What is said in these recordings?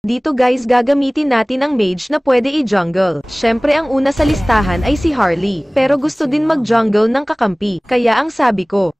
Dito guys gagamitin natin ang mage na pwede i-jungle. Syempre ang una sa listahan ay si Harley, pero gusto din mag-jungle ng kakampi, kaya ang sabi ko.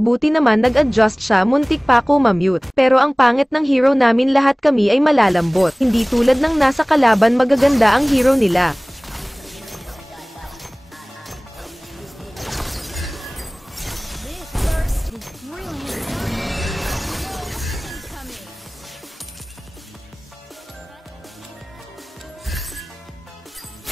Buti naman nag-adjust siya muntik pa ako mamute. Pero ang pangit ng hero namin lahat kami ay malalambot. Hindi tulad ng nasa kalaban magaganda ang hero nila.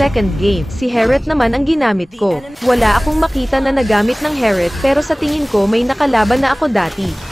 Second game, si Heret naman ang ginamit ko. Wala akong makita na nagamit ng Heret pero sa tingin ko may nakalaban na ako dati.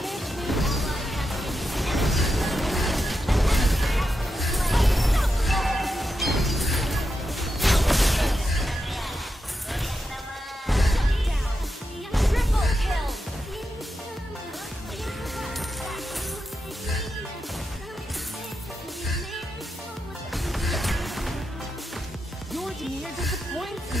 Demeanor disappoints me.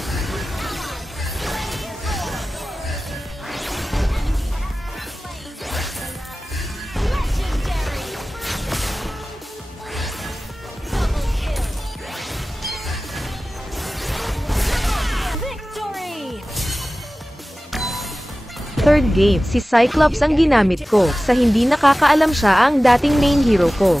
Third game, si Cyclops ang ginamit ko. Sa hindi nakakaalam siya ang dating main hero ko.